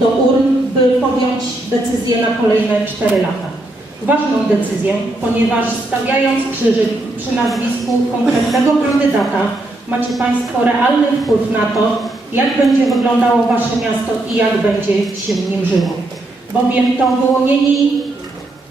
do urn, by podjąć decyzję na kolejne 4 lata. Ważną decyzję, ponieważ stawiając krzyżyk przy nazwisku konkretnego kandydata, macie Państwo realny wpływ na to, jak będzie wyglądało Wasze miasto i jak będzie się w nim żyło. Bowiem to wyłonieni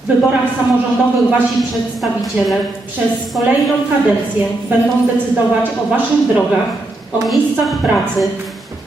w wyborach samorządowych Wasi przedstawiciele przez kolejną kadencję będą decydować o Waszych drogach, o miejscach pracy,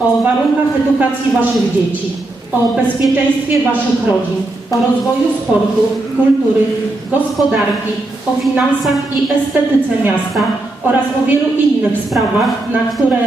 o warunkach edukacji Waszych dzieci, o bezpieczeństwie Waszych rodzin, o rozwoju sportu, kultury, gospodarki, o finansach i estetyce miasta oraz o wielu innych sprawach, na które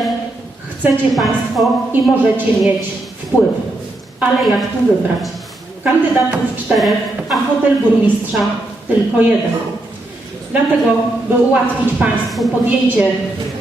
chcecie Państwo i możecie mieć wpływ. Ale jak tu wybrać? Kandydatów czterech, a hotel burmistrza tylko jeden. Dlatego, by ułatwić Państwu podjęcie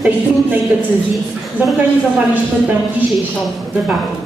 tej trudnej decyzji, zorganizowaliśmy tę dzisiejszą debatę.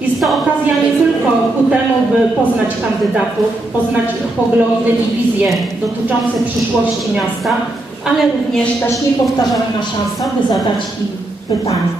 Jest to okazja nie tylko ku temu, by poznać kandydatów, poznać ich poglądy i wizje dotyczące przyszłości miasta, ale również też niepowtarzalna szansa, by zadać im pytania.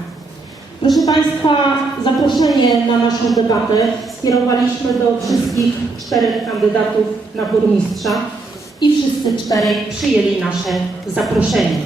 Proszę Państwa, zaproszenie na naszą debatę skierowaliśmy do wszystkich czterech kandydatów na burmistrza i wszyscy czterej przyjęli nasze zaproszenie.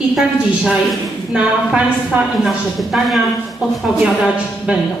I tak dzisiaj na Państwa i nasze pytania odpowiadać będą.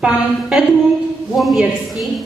Pan Edmund Głąbiewski.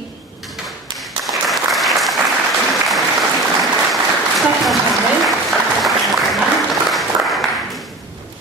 Zapraszamy.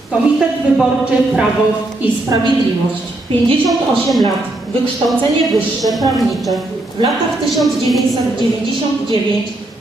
Komitet Wyborczy Prawo i Sprawiedliwość. 58 lat. Wykształcenie wyższe prawnicze. W latach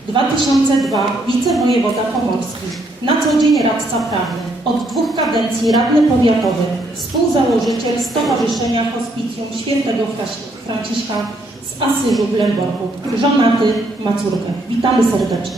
1999-2002 wicewojewoda pomorski. Na co dzień radca prawny. Od dwóch kadencji radny powiatowy. Współzałożyciel Stowarzyszenia Hospicjum Świętego Franciszka z Asyżu w Lęborku. Żonaty ma córkę. Witamy serdecznie.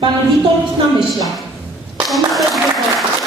Pan Witold Namyślak. Komitet Wyborczy.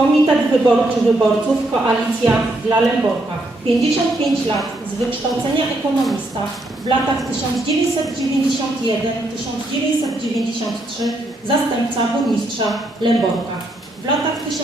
Komitet Wyborczy Wyborców Koalicja dla Lęborka. 55 lat z wykształcenia ekonomista w latach 1991-1993 zastępca burmistrza Lęborka. W latach 1993-98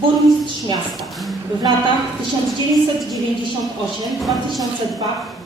burmistrz miasta. W latach 1998-2002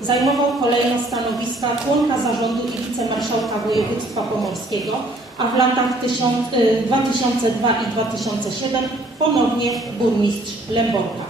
zajmował kolejno stanowiska członka zarządu i wicemarszałka województwa pomorskiego, a w latach 1000, y, 2002 i 2007 ponownie burmistrz Lęborka.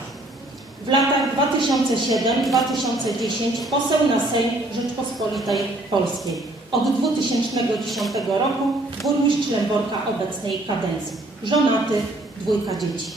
W latach 2007-2010 poseł na Sejm Rzeczpospolitej Polskiej. Od 2010 roku burmistrz Lęborka obecnej kadencji. Żonaty, dwójka dzieci.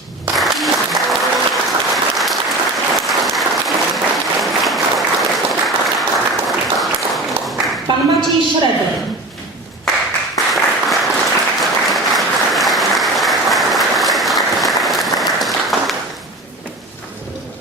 Pan Maciej Szreder.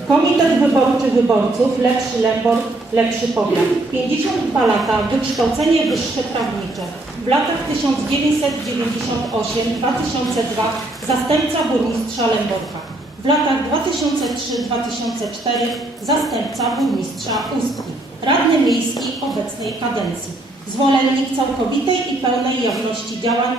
Komitet Wyborczy Wyborców Lepszy Lęborg, Lepszy Powiat. 52 lata, wykształcenie wyższe prawnicze. W latach 1998-2002 zastępca burmistrza Lęborka. W latach 2003-2004 zastępca burmistrza Ustki. Radny miejski obecnej kadencji. Zwolennik całkowitej i pełnej jawności działań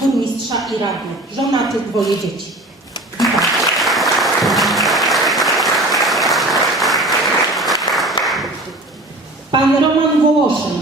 burmistrza i radnych. Żonaty dwoje dzieci. Pan Roman Wołoszyn.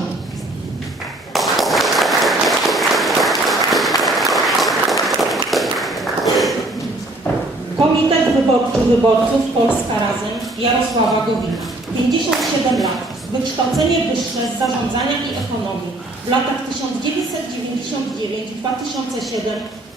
Komitet Wyborczy Wyborców Polska Razem Jarosława Gowina. 57 lat. Wykształcenie wyższe z zarządzania i ekonomii. W latach 1999-2007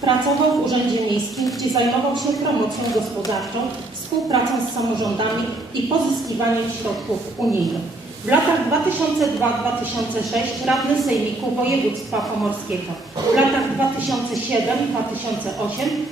pracował w Urzędzie Miejskim, gdzie zajmował się promocją gospodarczą, współpracą z samorządami i pozyskiwaniem środków unijnych. W latach 2002-2006 radny Sejmiku Województwa Pomorskiego. W latach 2007-2008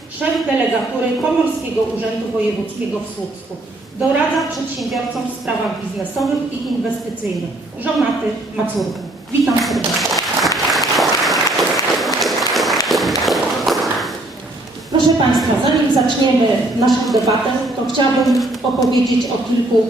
szef delegatury Pomorskiego Urzędu Wojewódzkiego w Słupsku. Doradza przedsiębiorcom w sprawach biznesowych i inwestycyjnych. Żonaty ma córkę. Witam serdecznie. Proszę Państwa, zanim zaczniemy naszą debatę, to chciałabym opowiedzieć o kilku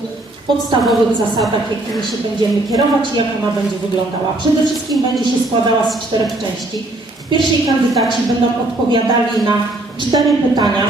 podstawowych zasadach, jakimi się będziemy kierować i jak ona będzie wyglądała. Przede wszystkim będzie się składała z czterech części. W pierwszej kandydaci będą odpowiadali na cztery pytania,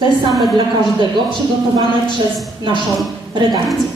te same dla każdego, przygotowane przez naszą redakcję.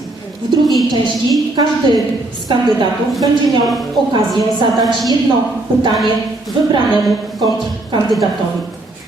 W drugiej części każdy z kandydatów będzie miał okazję zadać jedno pytanie wybranemu kontrkandydatowi.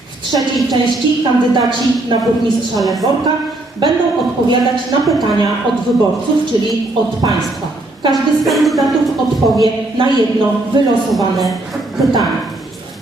W trzeciej części kandydaci na burmistrza Leworka będą odpowiadać na pytania od wyborców, czyli od państwa. Każdy z kandydatów odpowie na jedno wylosowane pytanie.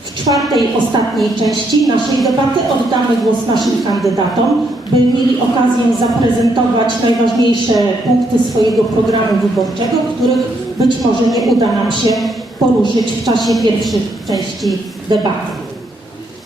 W czwartej, ostatniej części naszej debaty oddamy głos naszym kandydatom, by mieli okazję zaprezentować najważniejsze punkty swojego programu wyborczego, których być może nie uda nam się poruszyć w czasie pierwszych części debaty.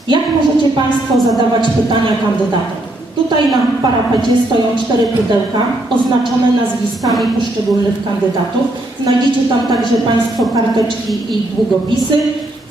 Jak możecie Państwo zadawać pytania kandydatom? Tutaj na parapecie stoją cztery pudełka oznaczone nazwiskami poszczególnych kandydatów. Znajdziecie tam także Państwo karteczki i długopisy.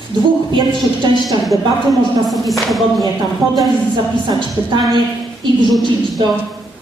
W dwóch pierwszych częściach debaty można sobie swobodnie tam podejść, zapisać pytanie i wrzucić do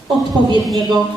odpowiedniego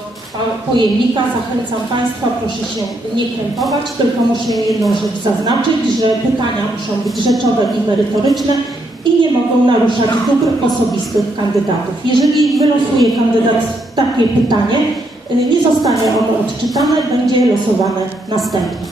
pojemnika. Zachęcam Państwa, proszę się nie krępować, tylko muszę jedną rzecz zaznaczyć, że pytania muszą być rzeczowe i merytoryczne i nie mogą naruszać dóbr osobistych kandydatów. Jeżeli wylosuje kandydat takie pytanie, y, nie zostanie ono odczytane, będzie losowane następne.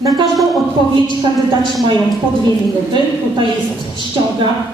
Na każdą odpowiedź kandydaci mają po dwie minuty. Tutaj jest ściąga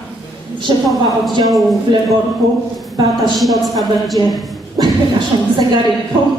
szefowa oddziału w Leworku. Beata Sirocka będzie naszą zegarynką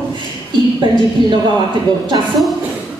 i będzie pilnowała tego czasu.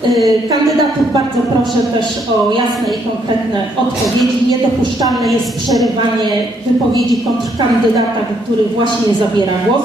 Yy, Kandydatów bardzo proszę też o jasne i konkretne odpowiedzi. Niedopuszczalne jest przerywanie wypowiedzi kontrkandydata, który właśnie zabiera głos.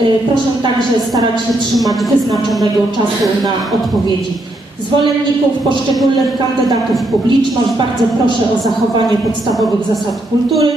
Yy, Proszę także starać się trzymać wyznaczonego czasu na odpowiedzi. Zwolenników poszczególnych kandydatów publiczność bardzo proszę o zachowanie podstawowych zasad kultury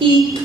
i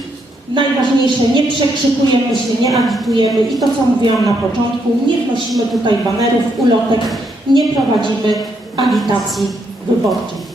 najważniejsze, nie przekrzykujemy się, nie agitujemy i to, co mówiłam na początku, nie wnosimy tutaj banerów, ulotek, nie prowadzimy agitacji wyborczej.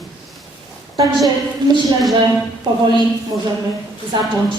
Także myślę, że powoli możemy zacząć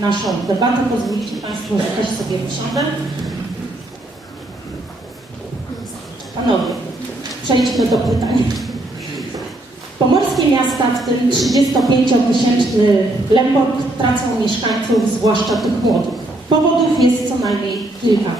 naszą debatę. Pozwolicie Państwo, że też sobie usiądę. Panowie, przejdźmy do pytań. Pomorskie miasta, w tym 35-tysięczny Lemborg, tracą mieszkańców, zwłaszcza tych młodych. Powodów jest co najmniej kilka.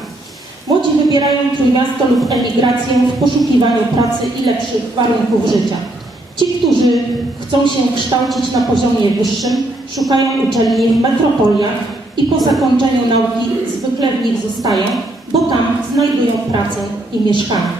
Młodzi wybierają Trójmiasto lub emigrację w poszukiwaniu pracy i lepszych warunków życia. Ci, którzy chcą się kształcić na poziomie wyższym, szukają uczelni w metropoliach i po zakończeniu nauki zwykle w nich zostają, bo tam znajdują pracę i mieszkanie.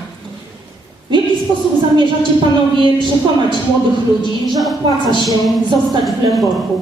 Zamierzacie panowie przekonać młodych ludzi, że opłaca się zostać w Lęborku?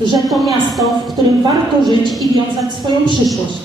Że to miasto, w którym warto żyć i wiązać swoją przyszłość?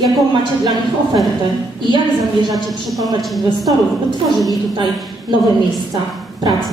Jaką macie dla nich ofertę? I jak zamierzacie przekonać inwestorów, by tworzyli tutaj nowe miejsca pracy?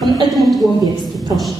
Pan Edmund Głąbiewski, proszę.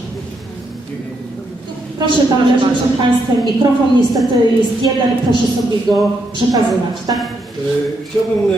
Proszę, tam leży przed Państwem mikrofon, niestety jest jeden, proszę sobie go przekazywać, tak? E, Chciałbym e,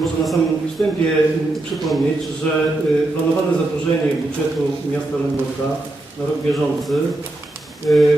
może na samym wstępie przypomnieć, że e, planowane zadłużenie budżetu miasta Lęborka na rok bieżący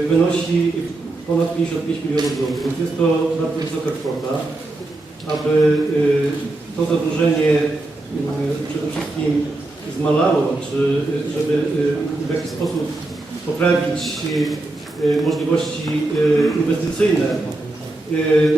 wynosi ponad 55 milionów złotych. Jest to bardzo wysoka kwota, aby to zadłużenie przede wszystkim zmalało, czy żeby w jakiś sposób poprawić możliwości inwestycyjne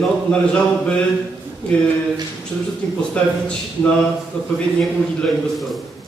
no, należałoby przede wszystkim postawić na odpowiednie ulgi dla inwestorów.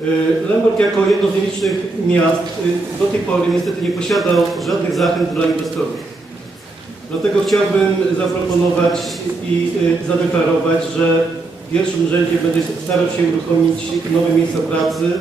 Yy, Lemberg jako jedno z nielicznych miast yy, do tej pory niestety nie posiadał żadnych zachęt dla inwestorów. Dlatego chciałbym zaproponować i zadeklarować, że w pierwszym rzędzie będę starał się uruchomić nowe miejsca pracy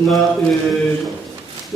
na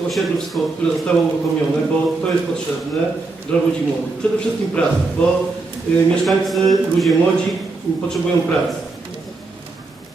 osiedlu wschód, które zostało uruchomione, bo to jest potrzebne dla ludzi młodych. Przede wszystkim pracy, bo y, mieszkańcy, ludzie młodzi y, potrzebują pracy.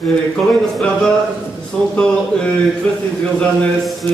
Y, kolejna sprawa są to y, kwestie związane z y,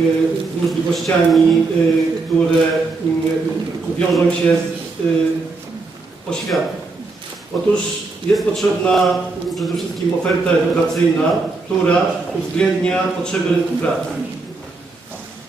y, możliwościami, y, które y, wiążą się z y, oświatą. Otóż jest potrzebna przede wszystkim oferta edukacyjna, która uwzględnia potrzeby rynku pracy.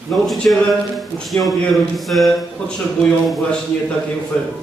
Nauczyciele, uczniowie, rodzice potrzebują właśnie takiej oferty.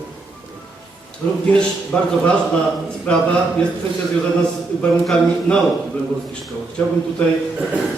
Również bardzo ważna sprawa jest kwestia związana z warunkami nauki w lęborskich szkołach. Chciałbym tutaj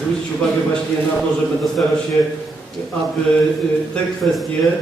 zwrócić uwagę właśnie na to, że będę starał się, aby y, te kwestie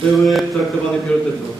były traktowane priorytetowo.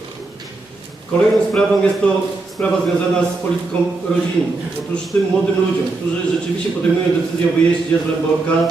Kolejną sprawą jest to sprawa związana z polityką rodzinną. Otóż tym młodym ludziom, którzy rzeczywiście podejmują decyzję o wyjeździe z Lęborka,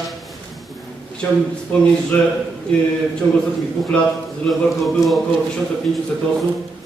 chciałbym wspomnieć, że y, w ciągu ostatnich dwóch lat z Lęborka było około 1500 osób.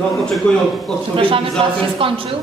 No, oczekują Przepraszamy, odpowiednich czas się skończył.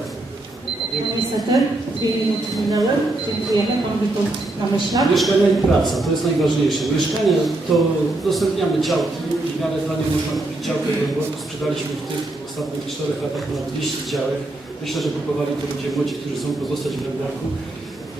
Niestety, dwie minuty minęły. Dziękujemy. Pan Witold na myślach. Mieszkania i praca, to jest najważniejsze. Mieszkanie to udostępniamy działki, w miarę tanio można kupić działkę Lęborku. Sprzedaliśmy w tych ostatnich czterech latach ponad 200 działek. Myślę, że kupowali to ludzie młodzi, którzy chcą pozostać w Lęborku.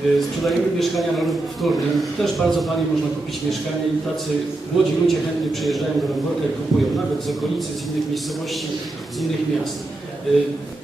Yy, Sprzedajemy mieszkania na rynku wtórnym. Też bardzo tanio można kupić mieszkanie i tacy młodzi ludzie chętnie przyjeżdżają do Lęborka i kupują nawet z okolicy, z innych miejscowości, z innych miast. Yy,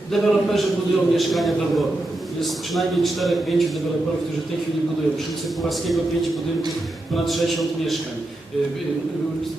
Deweloperzy budują mieszkania w Lęborku. Jest przynajmniej 4-5 deweloperów, którzy w tej chwili budują. Przy ulicy Pułaskiego 5 budynków, ponad 60 mieszkań. Y, y,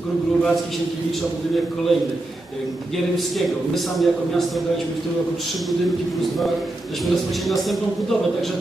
Gru- Grubacki, Sienkiewicza, budynek kolejny. Y, Gierymskiego. My sami jako miasto daliśmy w tym roku 3 budynki plus 2, żeśmy rozpoczęli następną budowę. Także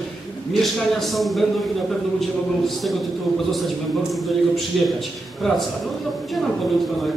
mieszkania są, będą i na pewno ludzie mogą z tego tytułu pozostać w Lęborku i do niego przyjechać. Praca. No, no udzielam pogląd pana y,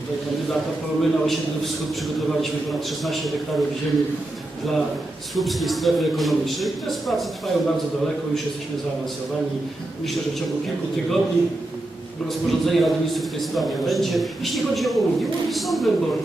tutaj kandydata. My na osiedlu wschód przygotowaliśmy ponad 16 hektarów ziemi dla słupskiej strefy ekonomicznej. Te prace trwają bardzo daleko, już jesteśmy zaawansowani. Myślę, że w ciągu kilku tygodni rozporządzenie Rady Ministrów w tej sprawie będzie. Jeśli chodzi o ulgi, ulgi są w Lęborku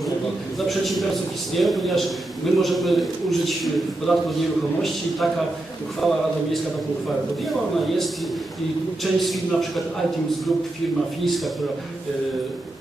i dla przedsiębiorców istnieją, ponieważ my możemy użyć w podatku od nieruchomości. Taka uchwała, Rada Miejska taką uchwałę podjęła, ona jest i, i część z firm, na przykład Altimus Group, firma fińska, która e,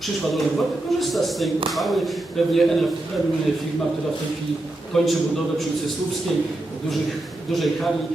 przyszła do Lęborka, korzysta z tej uchwały. Pewnie NFM, firma, która w tej chwili kończy budowę przy ulicy Słupskiej, dużych, dużej hali, y,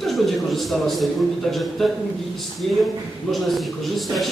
też będzie korzystała z tej ulgi, także te ulgi istnieją, można z nich korzystać.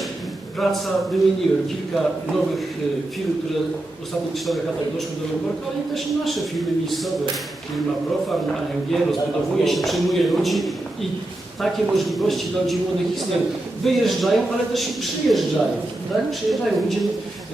Praca, wymieniłem kilka nowych y, firm, które w ostatnich czterech latach doszły do Lęborka, ale też i nasze firmy miejscowe. Firma Profarm, AMG rozbudowuje się, przyjmuje ludzi i takie możliwości dla ludzi młodych istnieją. Wyjeżdżają, ale też i przyjeżdżają. Tak? Przyjeżdżają ludzie,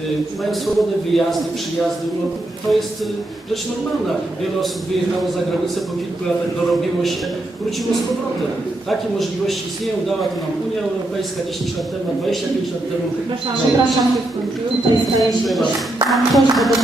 y, mają swobodne wyjazdy, przyjazdy. No, to jest y, rzecz normalna. Wiele osób wyjechało za granicę, po kilku latach dorobiło się, wróciło z powrotem. Takie możliwości istnieją, dała to nam Unia Europejska 10 lat temu, 25 lat temu. Przepraszam, się skończył. tutaj zdaje się, mam prośbę do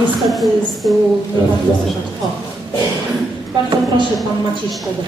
niestety z tyłu nie bardzo słychać. Bardzo proszę, pan Maciej Szkoda.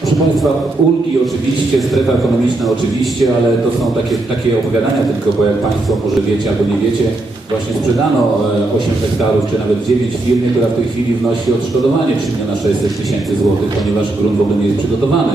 Proszę Państwa, ulgi oczywiście, strefa ekonomiczna oczywiście, ale to są takie, takie opowiadania tylko, bo jak Państwo może wiecie albo nie wiecie, właśnie sprzedano e, 8 hektarów, czy nawet 9 firmie, która w tej chwili wnosi odszkodowanie 3 miliona 600 tysięcy złotych, ponieważ grunt w ogóle nie jest przygotowany.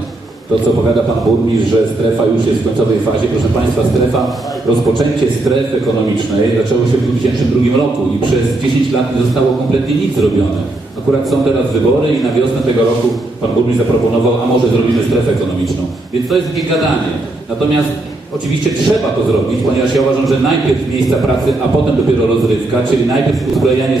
To, co opowiada Pan Burmistrz, że strefa już jest w końcowej fazie, proszę Państwa, strefa, rozpoczęcie strefy ekonomicznej zaczęło się w 2002 roku i przez 10 lat nie zostało kompletnie nic zrobione. Akurat są teraz wybory i na wiosnę tego roku Pan Burmistrz zaproponował, a może zrobimy strefę ekonomiczną. Więc to jest takie gadanie. Natomiast oczywiście trzeba to zrobić, ponieważ ja uważam, że najpierw miejsca pracy, a potem dopiero rozrywka, czyli najpierw uzbrojanie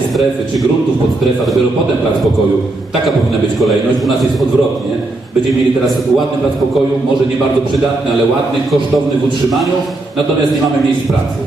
strefy czy gruntów pod strefę, a dopiero potem plac pokoju. Taka powinna być kolejność. U nas jest odwrotnie. Będziemy mieli teraz ładny plac pokoju, może nie bardzo przydatny, ale ładny, kosztowny w utrzymaniu, natomiast nie mamy miejsc pracy.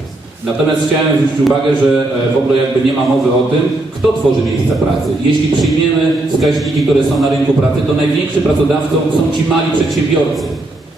Natomiast chciałem zwrócić uwagę, że e, w ogóle jakby nie ma mowy o tym, kto tworzy miejsca pracy. Jeśli przyjmiemy wskaźniki, które są na rynku pracy, to największym pracodawcą są ci mali przedsiębiorcy.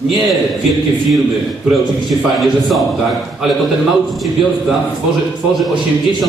Nie wielkie firmy, które oczywiście fajnie, że są, tak? Ale to ten mały przedsiębiorca tworzy, tworzy 80%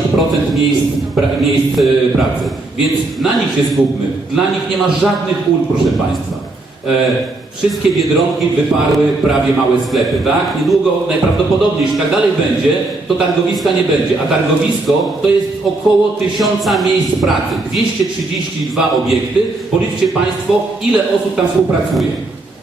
miejsc, pra, miejsc e, pracy. Więc na nich się skupmy. Dla nich nie ma żadnych ulg, proszę Państwa. E, wszystkie biedronki wyparły prawie małe sklepy, tak? Niedługo najprawdopodobniej, jeśli tak dalej będzie, to targowiska nie będzie, a targowisko to jest około tysiąca miejsc pracy, 232 obiekty. Policzcie Państwo, ile osób tam współpracuje.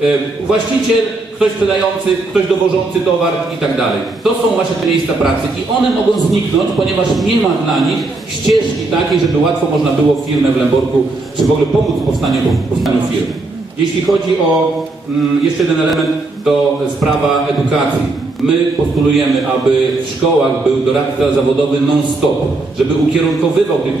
E, właściciel, ktoś sprzedający, ktoś dowożący towar i tak dalej. To są właśnie te miejsca pracy i one mogą zniknąć, ponieważ nie ma dla nich ścieżki takiej, żeby łatwo można było firmę w Lęborku, czy w ogóle pomóc powstaniu, powstaniu firmy. Jeśli chodzi o mm, jeszcze jeden element, to sprawa edukacji. My postulujemy, aby w szkołach był doradca zawodowy non-stop, żeby ukierunkowywał tych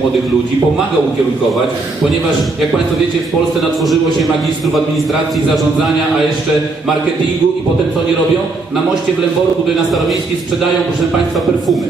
młodych ludzi, pomagał ukierunkować, ponieważ jak Państwo wiecie, w Polsce natworzyło się magistrów administracji, zarządzania, a jeszcze marketingu i potem co oni robią? Na moście w Lęboru, tutaj na Staromiejskiej sprzedają, proszę Państwa, perfumy.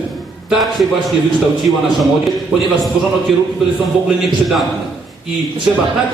Tak się właśnie wykształciła nasza młodzież, ponieważ stworzono kierunki, które są w ogóle nieprzydatne. I trzeba tak...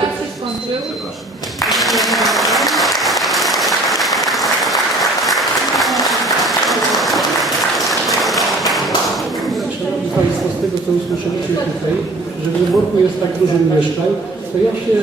Szanowni Państwo, z tego co usłyszeliśmy tutaj, że w Wyborku jest tak dużo mieszkań, to ja się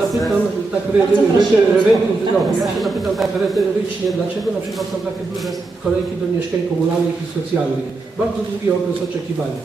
zapytam tak re- re- re- re- no, ja się zapytam tak retorycznie, dlaczego na przykład są takie duże kolejki do mieszkań komunalnych i socjalnych. Bardzo długi okres oczekiwania.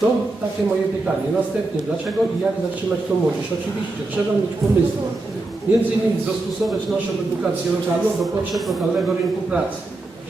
To takie moje pytanie. Następnie, dlaczego i jak zatrzymać tą młodzież? Oczywiście, trzeba mieć pomysły. Między innymi dostosować naszą edukację lokalną do potrzeb lokalnego rynku pracy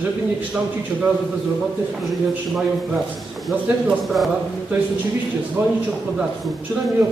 żeby nie kształcić od razu bezrobotnych, którzy nie otrzymają pracy. Następna sprawa to jest oczywiście zwolnić od podatku przynajmniej o 5%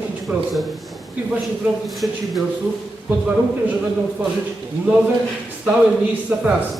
tych właśnie drobnych przedsiębiorców pod warunkiem, że będą tworzyć nowe, stałe miejsca pracy.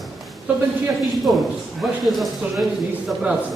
To będzie jakiś bonus właśnie za stworzenie miejsca pracy.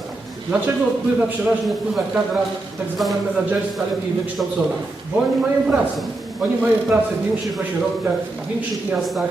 Dlaczego odpływa, przeważnie odpływa kadra tak zwana menedżerska, lepiej wykształcona? Bo oni mają pracę. Oni mają pracę w większych ośrodkach, w większych miastach,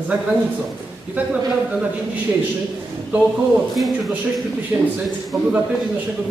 za granicą. I tak naprawdę na dzień dzisiejszy to około 5 do 6 tysięcy obywateli naszego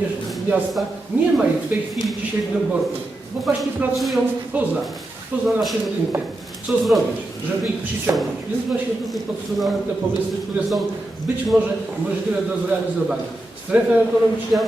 miasta nie ma ich w tej chwili dzisiaj w Dęborku, bo właśnie pracują poza, poza naszym rynkiem. Co zrobić, żeby ich przyciągnąć? Więc właśnie tutaj podsunąłem te pomysły, które są być może możliwe do zrealizowania. Strefa ekonomiczna,